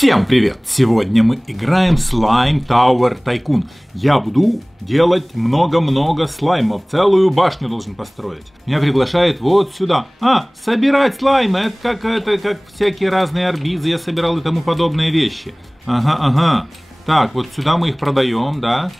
Всем привет! Сегодня мы играем Slime Tower Tycoon. Я буду делать много-много слаймов. Целую башню должен построить. Меня приглашает вот сюда. А, собирать слаймы. Это как, это как всякие разные арбизы. Я собирал и тому подобные вещи. Ага, ага. Так, вот сюда мы их продаем, да?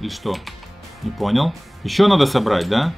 Или что? Не понял. Еще надо собрать, да?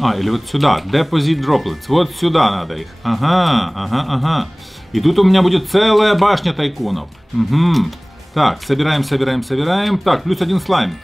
А, или вот сюда. Deposit droplets. Вот сюда надо их. Ага, ага, ага. И тут у меня будет целая башня тайкунов. Угу. Так, собираем, собираем, собираем. Так, плюс один слайм.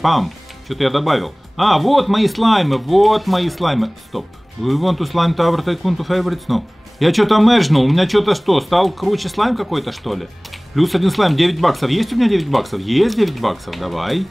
Пам. Что-то я добавил. А, вот мои слаймы, вот мои слаймы. Стоп. Do you want to slime tower tycoon to favorites? Ну. Я что-то мэжнул. У меня что-то что? Стал круче слайм какой-то, что ли? Плюс один слайм, 9 баксов. Есть у меня 9 баксов? Есть 9 баксов. Давай.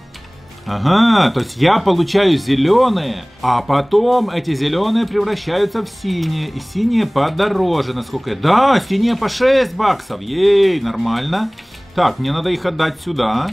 Ага, то есть я получаю зеленые, а потом эти зеленые превращаются в синие. И синие подороже, насколько я... Да, синие по 6 баксов. Ей, нормально. Так, мне надо их отдать сюда.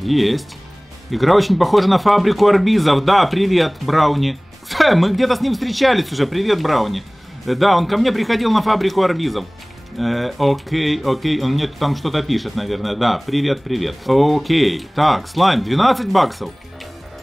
Есть. Игра очень похожа на фабрику арбизов. Да, привет, Брауни. Мы где-то с ним встречались уже. Привет, Брауни. Да, он ко мне приходил на фабрику арбизов. Э, окей, окей, он мне там что-то пишет, наверное. Да, привет, привет. Окей, так, слайм, 12 баксов.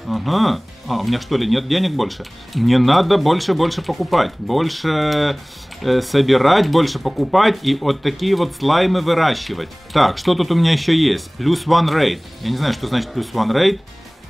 Ага. А, у меня что ли нет денег больше? Мне надо больше, больше покупать. Больше э, собирать, больше покупать и вот такие вот слаймы выращивать. Так, что тут у меня еще есть? Плюс one rate. Я не знаю, что значит плюс one rate.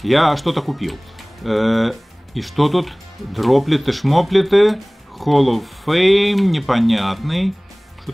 Я что-то купил. Э, и что тут? Дроплеты, шмоплеты. Hall of Fame, непонятный.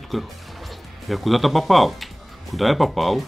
Такое? Я куда-то попал. Куда я попал?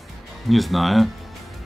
Не знаю.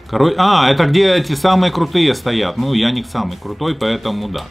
Короче, а, это где эти самые крутые стоят. Ну, я не самый крутой, поэтому да.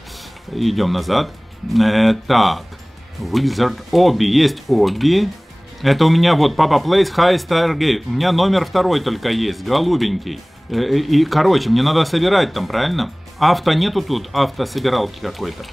Идем назад. Э, так. Wizard Оби. Есть Оби. Это у меня вот Papa Place High Star Game. У меня номер второй только есть, голубенький. Э, и, короче, мне надо собирать там, правильно? Авто нету тут, автособиралки какой-то.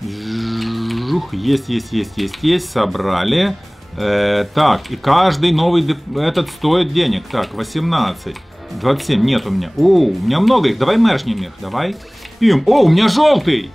Жух, есть, есть, есть, есть, есть, собрали. Э, так, и каждый новый этот стоит денег. Так, 18. 27 нет у меня. О, у меня много их. Давай мэшнем их. Давай. Им. О, у меня желтый.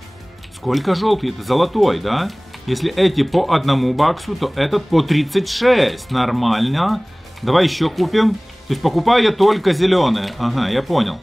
Сколько желтый? Это золотой, да? Если эти по одному баксу, то этот по 36. Нормально. Давай еще купим. То есть покупаю я только зеленые. Ага, я понял.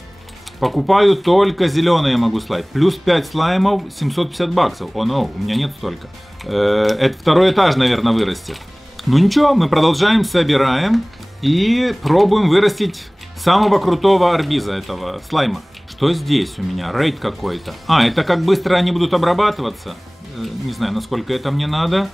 Покупаю только зеленые могу слайм. Плюс 5 слаймов, 750 баксов. О, ну, у меня нет столько. Э, это второй этаж, наверное, вырастет. Ну ничего, мы продолжаем, собираем и пробуем вырастить самого крутого арбиза этого слайма. Что здесь у меня? Рейд какой-то. А, это как быстро они будут обрабатываться. Э, не знаю, насколько это мне надо.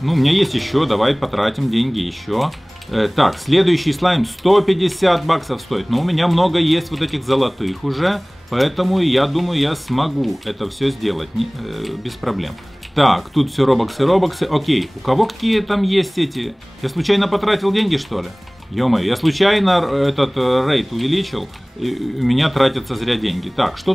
Ну, у меня есть еще, давай потратим деньги еще. Э, так, следующий слайм 150 баксов стоит. Но у меня много есть вот этих золотых уже. Поэтому я думаю, я смогу это все сделать не, э, без проблем. Так, тут все робоксы, робоксы. Окей, у кого какие там есть эти? Я случайно потратил деньги, что ли? ё я случайно этот э, рейд увеличил, и у меня тратятся зря деньги. Так, что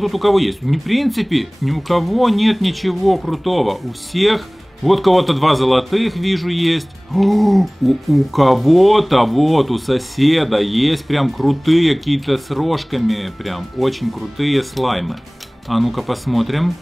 тут у кого есть? В принципе, ни у кого нет ничего крутого. У всех, вот кого-то два золотых вижу есть. У, у кого-то, вот, у соседа есть прям крутые какие-то с рожками, прям очень крутые слаймы. А ну-ка посмотрим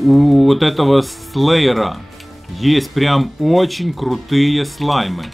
у вот этого слейера есть прям очень крутые слаймы.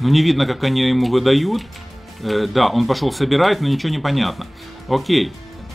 Ну, не видно, как они ему выдают. Э, да, он пошел собирать, но ничего не понятно. Окей,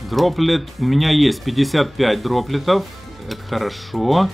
дроплет. У меня есть 55 дроплетов. Это хорошо.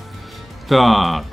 Так,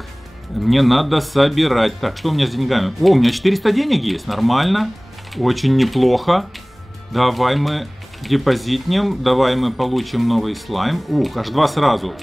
мне надо собирать. Так, что у меня с деньгами? О, у меня 400 денег есть, нормально. Очень неплохо. Давай мы депозитнем. Давай мы получим новый слайм. Ух, аж два сразу.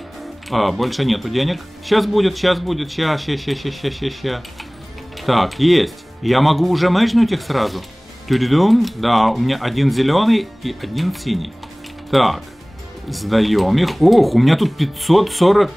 А, больше нету денег. Сейчас будет, сейчас будет, сейчас, сейчас, сейчас, сейчас, сейчас, сейчас. Так, есть. Я могу уже мэчнуть их сразу. Тюридум. Да, у меня один зеленый и один синий. Так, сдаем их. Ох, у меня тут 540...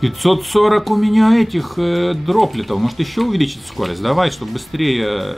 540 у меня этих э, дроплетов. Может еще увеличить скорость? Давай, чтобы быстрее э,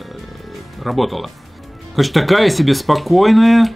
работало. Короче, такая себе спокойная.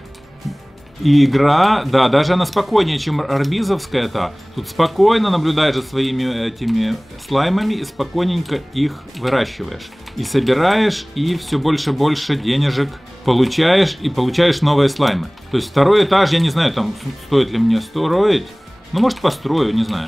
И игра, да, даже она спокойнее, чем арбизовская та. Тут спокойно наблюдаешь за своими этими слаймами и спокойненько их выращиваешь. И собираешь, и все больше и больше денежек получаешь, и получаешь новые слаймы. То есть второй этаж, я не знаю, там стоит ли мне строить. Ну, может построю, не знаю.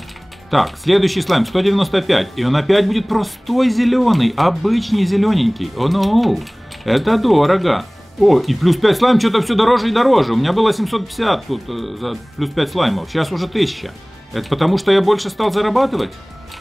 Так, следующий слайм 195. И он опять будет простой зеленый, обычный зелененький. О, oh, ну. No. Это дорого. О, и плюс 5 слайм что-то все дороже и дороже. У меня было 750 тут э, за плюс 5 слаймов. Сейчас уже 1000. Это потому, что я больше стал зарабатывать?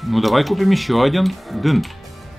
Ну, давай купим еще один. Дын.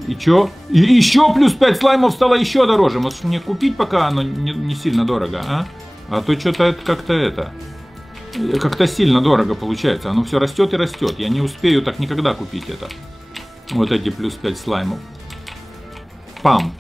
И чё? И еще плюс 5 слаймов стало еще дороже. Может мне купить, пока оно не, не сильно дорого, а? А то что-то это как-то это... Как-то сильно дорого получается. Оно все растет и растет. Я не успею так никогда купить это. Вот эти плюс 5 слаймов. Пам.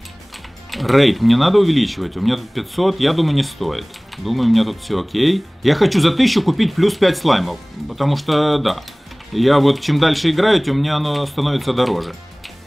Рейд мне надо увеличивать. У меня тут 500. Я думаю, не стоит. Думаю, у меня тут все окей. Я хочу за 1000 купить плюс 5 слаймов. Потому что, да. Я вот чем дальше играю, тем мне оно становится дороже.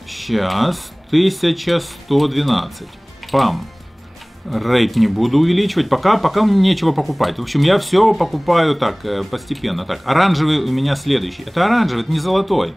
Сейчас 1112. Пам. Рейд не буду увеличивать, пока, пока мне нечего покупать. В общем, я все покупаю так, э, постепенно. Так, оранжевый у меня следующий. Это оранжевый, это не золотой.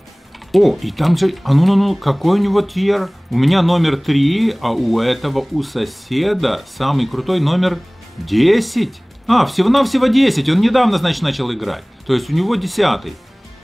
О, и там же, а ну ну ну, какой у него тир? У меня номер 3, а у этого, у соседа, самый крутой номер 10. А, всего-навсего 10, он недавно, значит, начал играть. То есть у него 10.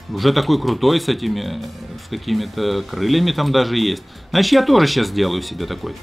Уже такой крутой с этими, с какими-то крыльями там даже есть. Значит, я тоже сейчас сделаю себе такой.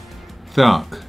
Так.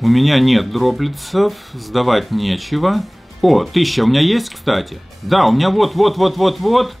У меня нет дроплицев, сдавать нечего. О, 1000 у меня есть, кстати. Да, у меня вот-вот-вот-вот-вот.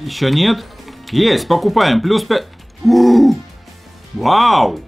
Еще нет. Есть, покупаем. Плюс 5. Вау!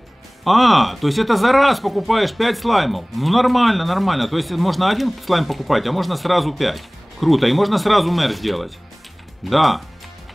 А, то есть это за раз покупаешь 5 слаймов. Ну нормально, нормально. То есть можно один слайм покупать, а можно сразу 5. Круто. И можно сразу мэр сделать. Да,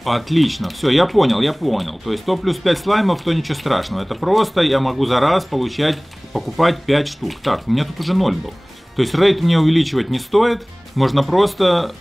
отлично. Все, я понял, я понял. То есть то плюс 5 слаймов, то ничего страшного. Это просто я могу за раз получать, покупать 5 штук. Так, у меня тут уже 0 был. То есть рейд мне увеличивать не стоит. Можно просто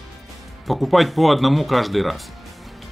покупать по одному каждый раз.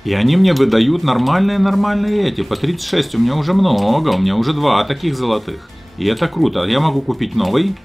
И они мне выдают нормальные-нормальные эти. По 36 у меня уже много, у меня уже два таких золотых. И это круто. Я могу купить новый,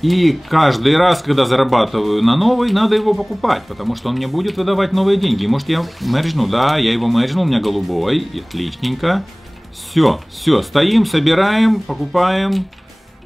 и каждый раз, когда зарабатываю на новый, надо его покупать, потому что он мне будет выдавать новые деньги. Может я мерджну? Да, я его мерджнул, у меня голубой, отличненько. Все, все, стоим, собираем, покупаем.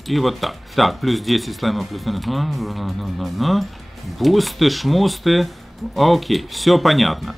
И вот так. Так, плюс 10 слаймов, плюс... Бусты, шмусты. Окей, все понятно.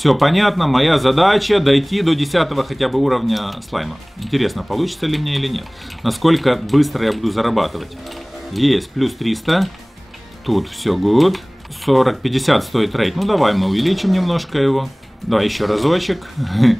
Все понятно, моя задача дойти до 10 хотя бы уровня слайма. Интересно, получится ли мне или нет. Насколько быстро я буду зарабатывать. Есть, плюс 300. Тут все good. 40, 50 стоит рейд. Ну, давай мы увеличим немножко его. Давай еще разочек.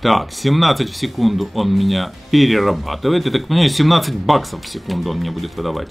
Так, 17 в секунду он меня перерабатывает. Я так понимаю, 17 баксов в секунду он мне будет выдавать.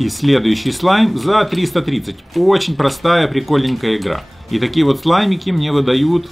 И следующий слайм за 330. Очень простая, прикольненькая игра. И такие вот слаймики мне выдают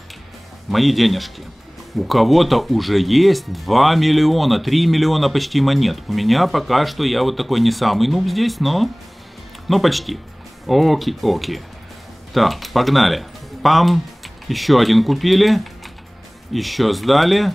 мои денежки. У кого-то уже есть 2 миллиона, 3 миллиона почти монет. У меня пока что я вот такой не самый нуб здесь, но, но почти. Окей, окей. Так, погнали. Пам. Еще один купили. Еще сдали.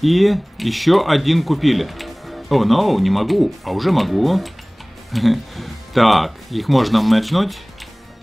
И еще один купили. О, oh, no, не могу. А уже могу. Так, их можно мэчнуть.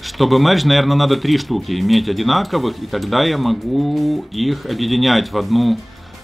Чтобы мерж, наверное, надо три штуки иметь одинаковых, и тогда я могу их объединять в одну,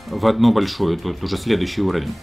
в одну большую, тут уже следующий уровень.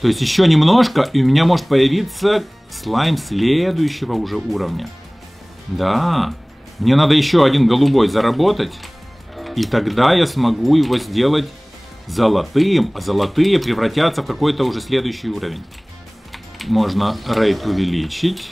То есть еще немножко, и у меня может появиться слайм следующего уже уровня. Да, мне надо еще один голубой заработать, и тогда я смогу его сделать золотым, а золотые превратятся в какой-то уже следующий уровень. Можно рейд увеличить.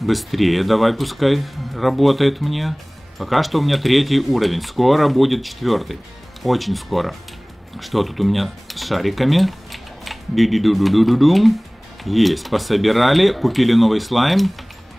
Быстрее давай, пускай работает мне. Пока что у меня третий уровень. Скоро будет четвертый. Очень скоро. Что тут у меня с шариками? ду ду ду ду ду ду Есть, пособирали. Купили новый слайм.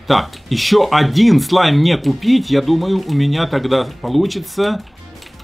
Так, еще один слайм не купить. Я думаю, у меня тогда получится.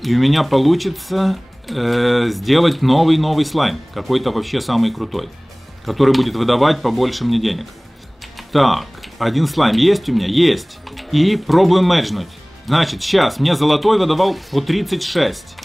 И у меня получится э, сделать новый-новый слайм. Какой-то вообще самый крутой. Который будет выдавать побольше мне денег. Так, один слайм есть у меня? Есть. И пробуем мэджнуть. Значит, сейчас мне золотой выдавал по 36.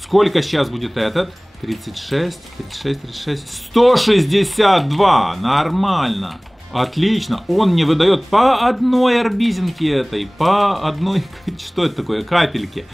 Сколько сейчас будет этот? 36, 36, 36. 162! Нормально. Отлично. Он мне выдает по одной арбизинке этой. По одной... Что это такое? Капельке.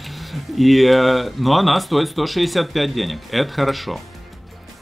И, э, но она стоит 165 денег. Это хорошо.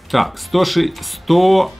Так, 100, 100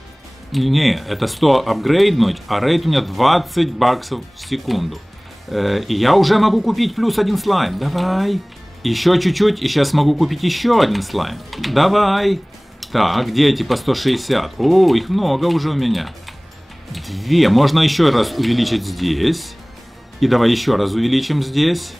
не, это 100 апгрейднуть, а рейд у меня 20 баксов в секунду. Э, и я уже могу купить плюс один слайм. Давай. Еще чуть-чуть, и сейчас могу купить еще один слайм. Давай. Так, где эти по 160? О, их много уже у меня. Две. Можно еще раз увеличить здесь. И давай еще раз увеличим здесь,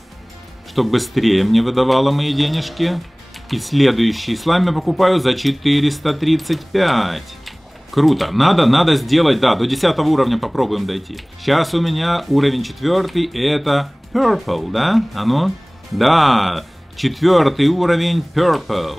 чтобы быстрее мне выдавало мои денежки. И следующий слайм я покупаю за 435. Круто. Надо, надо сделать, да, до 10 уровня попробуем дойти. Сейчас у меня уровень 4, это Purple, да? Оно? Да, четвертый уровень Purple.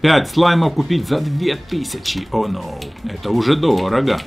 5 слаймов купить за 2000. О, oh, no. Это уже дорого.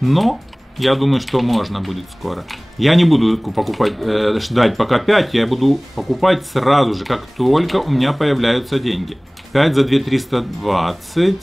Но я думаю, что можно будет скоро. Я не буду покупать, э, ждать пока 5, я буду покупать сразу же, как только у меня появляются деньги. 5 за 2320.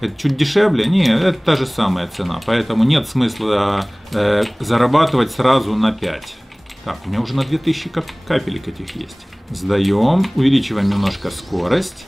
Это чуть дешевле? Нет, это та же самая цена. Поэтому нет смысла э, зарабатывать сразу на 5. Так, у меня уже на 2000 кап капелек этих есть. Сдаем, увеличиваем немножко скорость.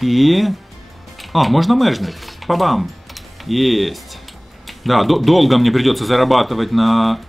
И... А, можно мержнуть. Пабам. Есть. Да, до долго мне придется зарабатывать на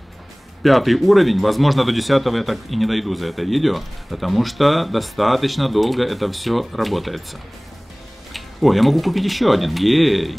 пятый уровень. Возможно, до десятого я так и не дойду за это видео, потому что достаточно долго это все работается. О, я могу купить еще один. Ей.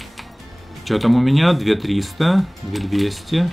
Что там у меня? 2300, 2200.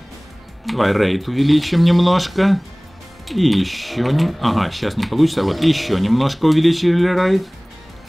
Давай рейд увеличим немножко. И еще. Ага, сейчас не получится. Вот еще немножко увеличили рейд.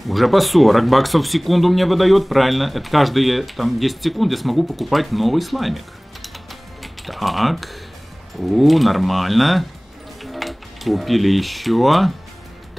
Уже по 40 баксов в секунду мне выдает, правильно. Это каждые там 10 секунд я смогу покупать новый слаймик. Так. У, нормально. Купили еще.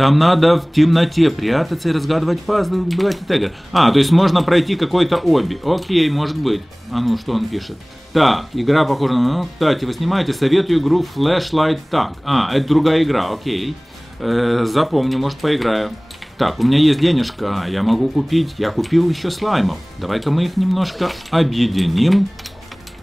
Там надо в темноте прятаться и разгадывать пазлы, убивать тегер. А, то есть можно пройти какой-то оби. Окей, может быть. А ну, что он пишет? Так, игра похожа на... Ну, кстати, вы снимаете, советую игру Flashlight Tag. А, это другая игра, окей. Э, запомню, может поиграю. Так, у меня есть денежка, я могу купить, я купил еще слаймов. Давай-ка мы их немножко объединим.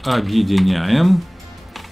Объединяем.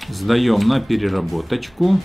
Сдаем на переработочку.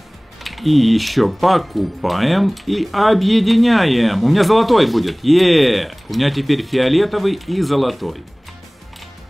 И еще покупаем и объединяем. У меня золотой будет. Е, У меня теперь фиолетовый и золотой.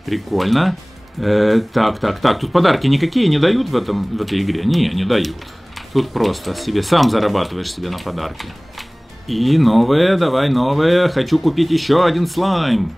Прикольно. Э, так, так, так. Тут подарки никакие не дают в, этом, в этой игре? Не, не дают. Тут просто себе сам зарабатываешь себе на подарки. И новое, давай новое. Хочу купить еще один слайм.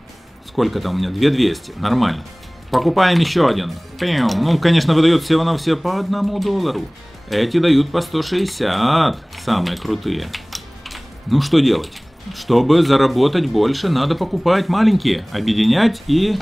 Сколько там у меня? 2200. Нормально. Покупаем еще один. Пим. Ну, конечно, выдают всего на все по одному доллару. Эти дают по 160. Самые крутые. Ну, что делать? Чтобы заработать больше, надо покупать маленькие. Объединять и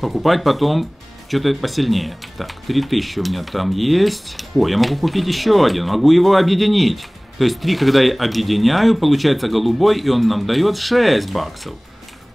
покупать потом что-то посильнее. Так, 3000 у меня там есть. О, я могу купить еще один. Могу его объединить. То есть 3, когда я объединяю, получается голубой, и он нам дает 6 баксов.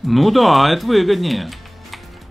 Ну да, это выгоднее.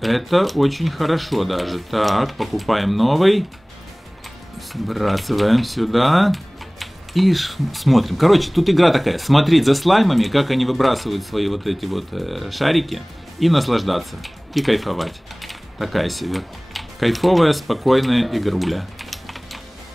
Это очень хорошо даже. Так, покупаем новый. Сбрасываем сюда. И смотрим. Короче, тут игра такая. Смотреть за слаймами, как они выбрасывают свои вот эти вот э, шарики. И наслаждаться. И кайфовать. Такая себе. Кайфовая, спокойная игруля.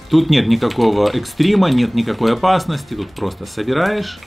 Тут нет никакого экстрима, нет никакой опасности. Тут просто собираешь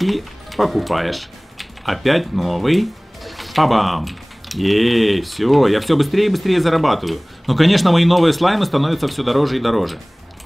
и покупаешь. Опять новый. Пабам! Ей, все, я все быстрее и быстрее зарабатываю. Но, конечно, мои новые слаймы становятся все дороже и дороже.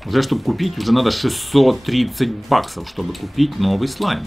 Уже, чтобы купить, уже надо 630 баксов, чтобы купить новый слайм.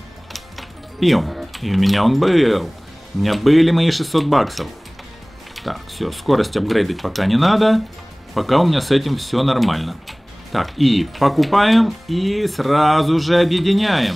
Пьем. И у меня он был. У меня были мои 600 баксов. Так, все, скорость апгрейдить пока не надо. Пока у меня с этим все нормально. Так, и покупаем, и сразу же объединяем.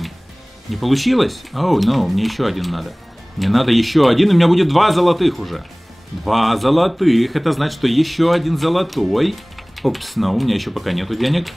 Не получилось? Оу, oh, no, мне еще один надо. Мне надо еще один, у меня будет два золотых уже. Два золотых, это значит, что еще один золотой. Опс, но у меня еще пока нету денег.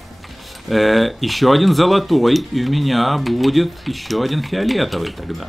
Э, еще один золотой, и у меня будет еще один фиолетовый тогда.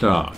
Так,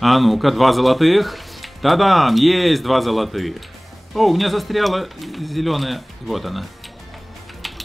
а ну-ка, два золотых. Та-дам, есть два золотых. О, у меня застряла зеленая, вот она.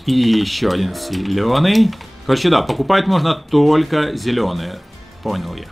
И еще один зеленый. Короче, да, покупать можно только зеленые. Понял я.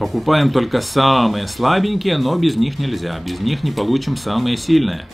Покупаем только самые слабенькие, но без них нельзя. Без них не получим самые сильные.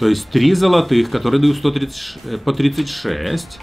То есть три золотых, которые дают 130, э, по 36.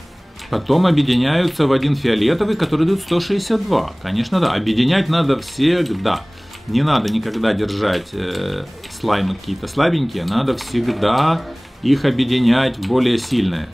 Потом объединяются в один фиолетовый, который дает 162. Конечно, да. Объединять надо всегда. Не надо никогда держать э, слаймы какие-то слабенькие. Надо всегда их объединять более сильные.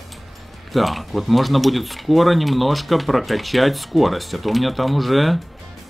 Так, вот можно будет скоро немножко прокачать скорость, а то у меня там уже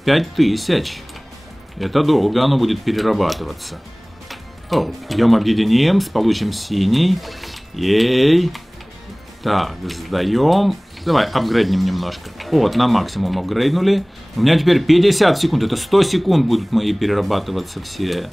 5000. Это долго оно будет перерабатываться. О, идем объединим, получим синий. Ей. Так, сдаем. Давай, апгрейднем немножко. Вот, на максимум апгрейднули. У меня теперь 50 секунд. Это 100 секунд будут мои перерабатываться все.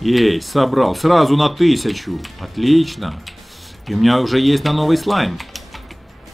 Ей, собрал. Сразу на тысячу. Отлично. И у меня уже есть на новый слайм.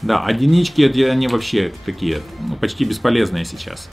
Да, одинички, они вообще такие, ну, почти бесполезные сейчас.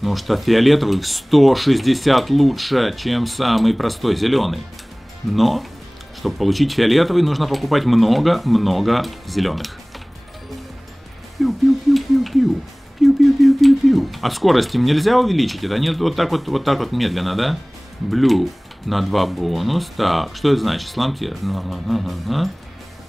Потому что фиолетовых 160 лучше, чем самый простой зеленый. Но, чтобы получить фиолетовый, нужно покупать много-много зеленых. Пиу-пиу-пиу-пиу-пиу. Пиу-пиу-пиу-пиу-пиу. А скорость им нельзя увеличить? Это они вот так вот, вот так вот медленно, да? Blue на 2 бонус. Так, что это значит? Сламтир. Ага,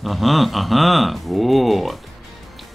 ага, ага, вот.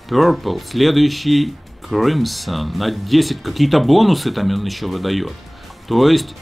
Purple, следующий Crimson на 10. Какие-то бонусы там он еще выдает. То есть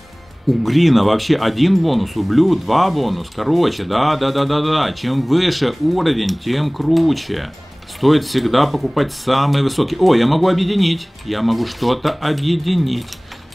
у Грина вообще один бонус, у Блю два бонус. Короче, да, да, да, да, да. Чем выше уровень, тем круче. Стоит всегда покупать самый высокий. О, я могу объединить. Я могу что-то объединить.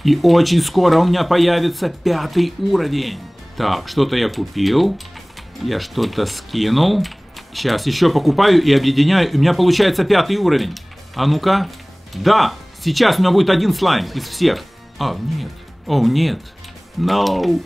И очень скоро у меня появится пятый уровень. Так, что-то я купил. Я что-то скинул. Сейчас еще покупаю и объединяю. У меня получается пятый уровень. А ну-ка. Да, сейчас у меня будет один слайм из всех. А, нет. О, нет. No.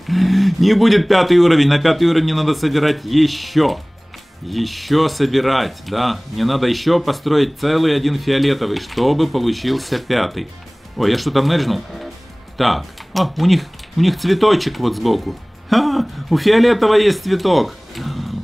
Не будет пятый уровень. На пятый уровень надо собирать еще. Еще собирать, да. Мне надо еще построить целый один фиолетовый, чтобы получился пятый. Ой, я что-то мерзнул. Так. О, у них, у них цветочек вот сбоку. Ха, у фиолетового есть цветок.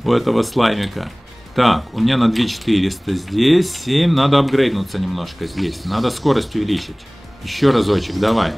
У этого слаймика. Так, у меня на 2400 здесь, 7, надо апгрейднуться немножко здесь, надо скорость увеличить. Еще разочек, давай.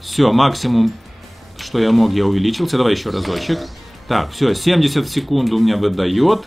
Все, максимум, что я мог, я увеличился, давай еще разочек. Так, все, 70 секунд у меня выдает.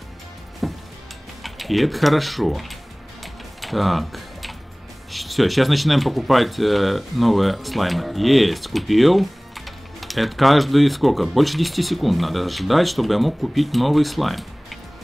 И это хорошо. Так. Все, сейчас начинаем покупать э, новые слаймы. Есть, купил. Это каждый сколько? Больше 10 секунд надо ждать, чтобы я мог купить новый слайм.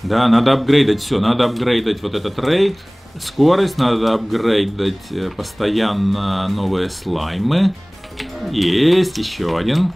Да, надо апгрейдать все. Надо апгрейдать вот этот рейд, скорость, надо апгрейдать э, постоянно новые слаймы. Есть, еще один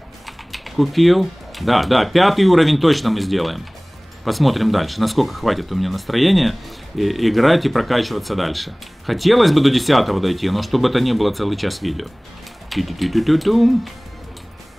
купил. Да, да, пятый уровень точно мы сделаем. Посмотрим дальше, насколько хватит у меня настроения и, играть и прокачиваться дальше. Хотелось бы до 10 дойти, но чтобы это не было целый час видео.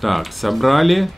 Так, собрали.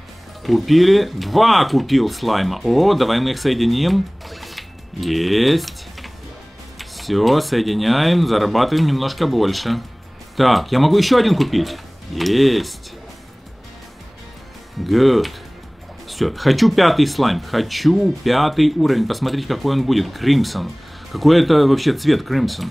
Купили. Два купил слайма. О, давай мы их соединим. Есть. Все, соединяем, зарабатываем немножко больше. Так, я могу еще один купить? Есть. Good. Все, хочу пятый слайм. Хочу пятый уровень. Посмотрите, какой он будет. Crimson. Какой это вообще цвет Crimson?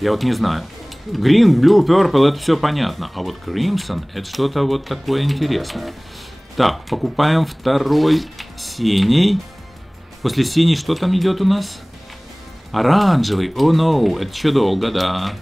Я вот не знаю. Green, Blue, Purple, это все понятно. А вот Crimson, это что-то вот такое интересное. Так, покупаем второй синий. После синий что там идет у нас? Оранжевый. О, oh, no. Это еще долго, да.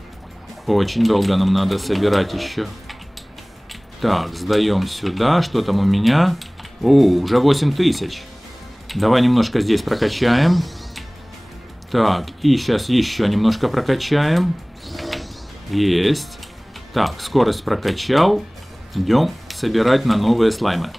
Очень долго нам надо собирать еще. Так, сдаем сюда. Что там у меня? О, уже 8 тысяч. Давай немножко здесь прокачаем. Так, и сейчас еще немножко прокачаем. Есть. Так, скорость прокачал. Идем собирать на новые слаймы.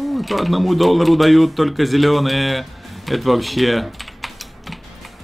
О, по одному доллару дают только зеленые. Это вообще...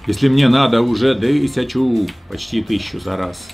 Если мне надо уже тысячу, почти тысячу за раз.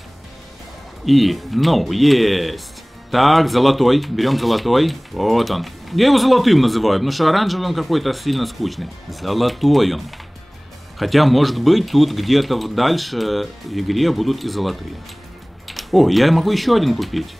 И, ну, есть. Так, золотой. Берем золотой. Вот он. Я его золотым называю, потому что оранжевый он какой-то сильно скучный. Золотой он. Хотя, может быть, тут где-то дальше в игре будут и золотые. О, я могу еще один купить.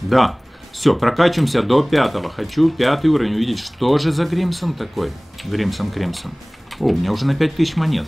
Да, все, прокачиваемся до пятого. Хочу пятый уровень увидеть, что же за Гримсон такой. Гримсон Кримсон. О, у меня уже на 5000 монет.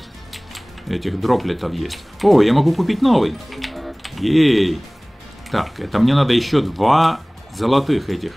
Этих дроплетов есть. О, я могу купить новый. Ей. Так, это мне надо еще два золотых этих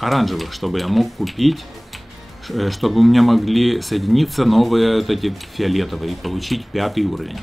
оранжевых, чтобы я мог купить, э, чтобы у меня могли соединиться новые вот эти фиолетовые и получить пятый уровень.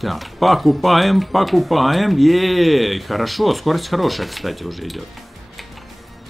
Так, покупаем, покупаем. Ей, хорошо, скорость хорошая, кстати, уже идет.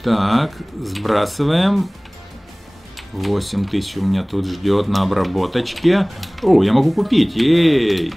Так, сбрасываем. 8000 у меня тут ждет на обработочке. О, я могу купить. Ей!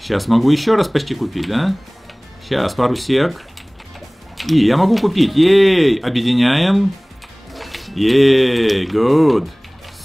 Сейчас могу еще раз почти купить, да? Сейчас, пару сек. И я могу купить. Ей, объединяем. Ей, good.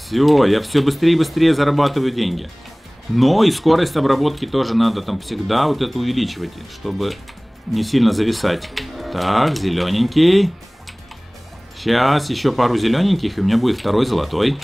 Все, я все быстрее и быстрее зарабатываю деньги. Но и скорость обработки тоже надо там всегда вот это увеличивать, чтобы не сильно зависать. Так, зелененький. Сейчас еще пару зелененьких, и у меня будет второй золотой.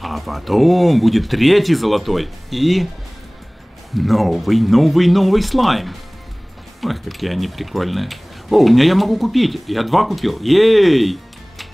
А потом будет третий золотой. И новый, новый, новый слайм. Ой, какие они прикольные. О, у меня я могу купить. Я два купил. Ей!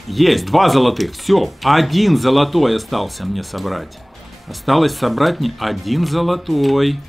Есть, два золотых. Все, один золотой остался мне собрать. Осталось собрать не один золотой.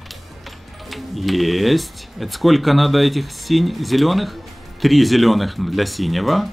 Есть. Это сколько надо этих синь... зеленых? Три зеленых для синего.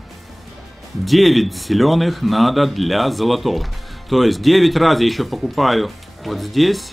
Девять зеленых надо для золотого. То есть 9 раз я еще покупаю вот здесь,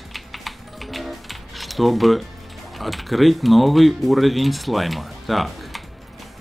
чтобы открыть новый уровень слайма. Так,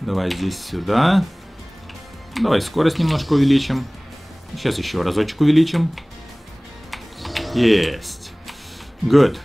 давай здесь сюда. Давай скорость немножко увеличим. Сейчас еще разочек увеличим. Есть. Good.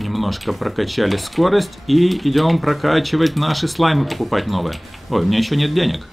Немножко прокачали скорость и идем прокачивать наши слаймы, покупать новые. Ой, у меня еще нет денег.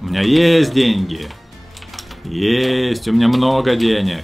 У меня есть деньги. Есть, у меня много денег.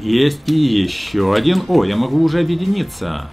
Есть и еще один. О, я могу уже объединиться.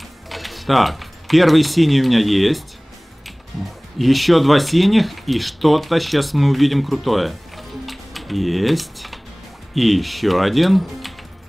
Так, первый синий у меня есть. Еще два синих. И что-то сейчас мы увидим крутое. Есть. И еще один.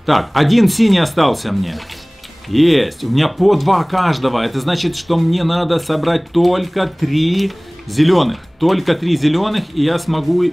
Так, один синий остался мне. Есть. У меня по два каждого. Это значит, что мне надо собрать только три зеленых. Только три зеленых, и я смогу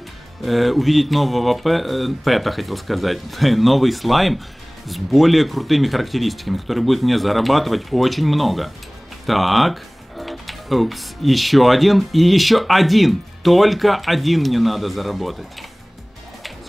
э, увидеть нового э, пэта, хотел сказать. Новый слайм с более крутыми характеристиками, который будет мне зарабатывать очень много. Так. Упс. Еще один. И еще один. Только один мне надо заработать.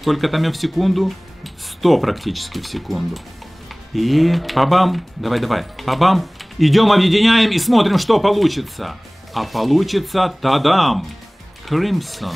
Сколько там я в секунду? 100 практически в секунду. И пабам. Давай, давай. Пабам. Идем, объединяем и смотрим, что получится. А получится тадам. Crimson.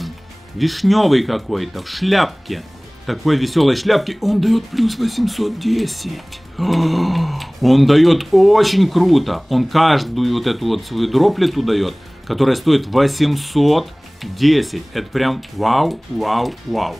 Вишневый какой-то, в шляпке. Такой веселой шляпке. Он дает плюс 810. Он дает очень круто. Он каждую вот эту вот свою дроплету дает, которая стоит 810. Это прям вау, вау, вау.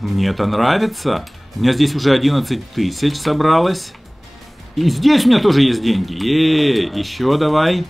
Мне это нравится. У меня здесь уже 11 тысяч собралось. И здесь у меня тоже есть деньги. Ей, еще давай.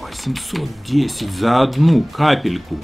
810 за одну капельку.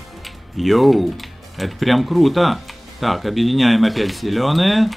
Йоу, это прям круто. Так, объединяем опять зеленые.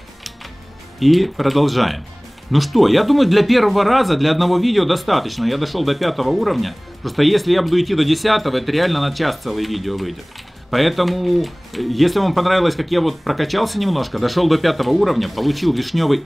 И продолжаем. Ну что, я думаю, для первого раза, для одного видео достаточно. Я дошел до пятого уровня. Просто если я буду идти до десятого, это реально на час целое видео выйдет. Поэтому, если вам понравилось, как я вот прокачался немножко, дошел до пятого уровня, получил вишневый...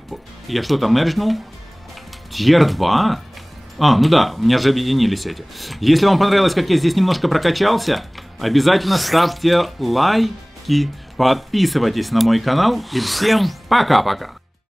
Я что там мерджнул? Тьер 2? А, ну да, у меня же объединились эти. Если вам понравилось, как я здесь немножко прокачался, обязательно ставьте лайки, подписывайтесь на мой канал и всем пока-пока.